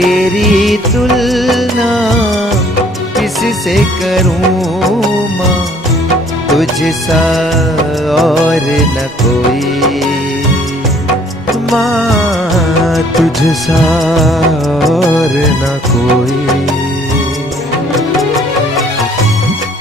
तेरी तुलना किससे करूँ माँ? तुझसा और न कोई। माँ, तुझसा और न कोई।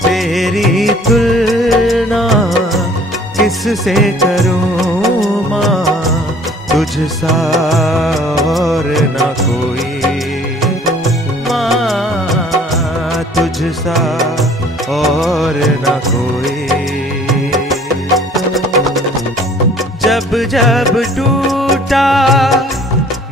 तेरी तुलना किससे करूँ माँ? तुझसा और न तुझसा और न कोई। जब जब टूटा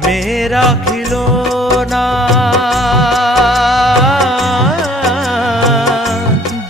मेरा खिलौना,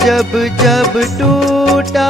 जब जब टूटा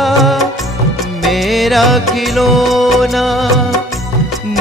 मेरा खिलौना,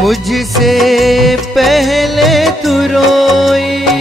मुझसे पहले तू रोई।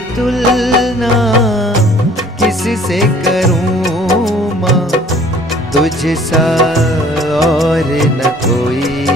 तुलना किससे करूँ माँ? तुझसा और न कोई।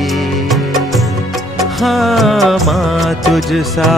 हाँ माँ तुझसा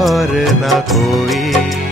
और न कोई।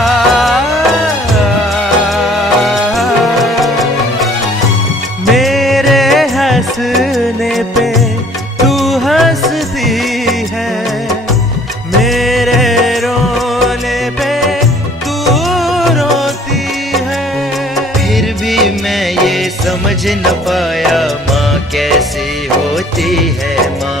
समझ न पाया माँ कैसे होती है माँ।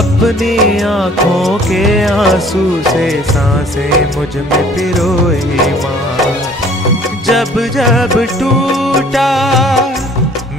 अपनी आँखों के आँसू से साँसें मुझमें पिरोई माँ। जब जब टूटा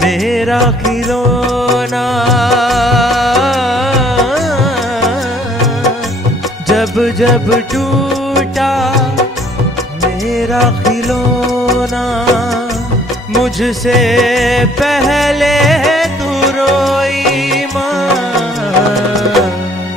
मेरा खिलौना। जब जब टूटा मेरा खिलौना। मुझसे पहले तू रोई माँ।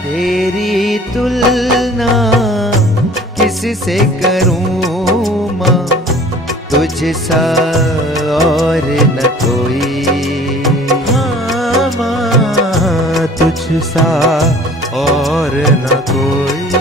तेरी तुलना किससे करूँ माँ? तुझसा और न कोई। हाँ माँ, तुझसा और न कोई।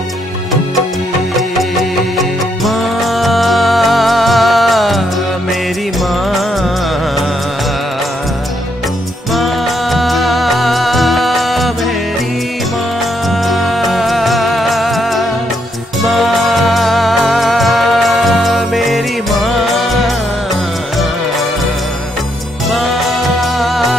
मेरी माँ।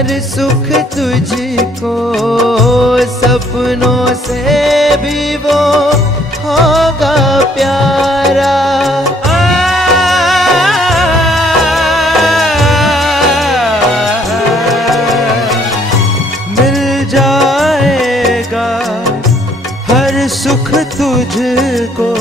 हर सुख तुझको, सपनों से भी वो होगा प्यारा। मिल जाएगा तुझको,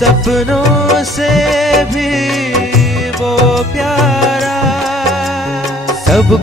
सपनों से भी वो प्यारा।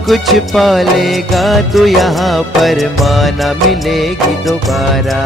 कुछ पालेगा तो यहाँ पर माना मिलेगी दोबारा।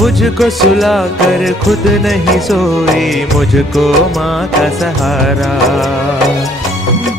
मुझको सुला कर खुद नहीं सोई मुझको माँ का सहारा।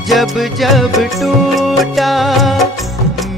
जब जब टूटा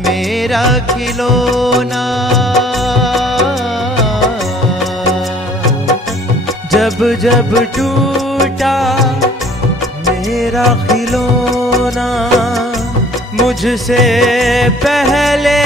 मेरा खिलौना, जब जब टूटा मेरा खिलौना। मुझसे पहले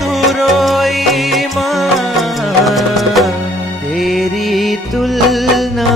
तू रोई माँ। तेरी तुलना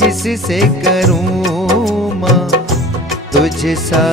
किससे करूँ माँ? तुझसा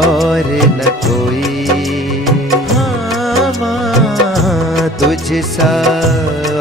और न कोई। हाँ माँ, तुझसा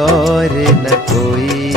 और न कोई।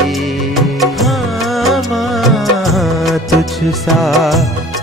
हाँ माँ तुझ सा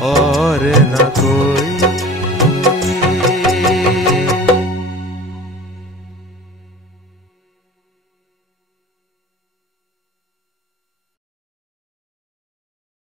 और न कोई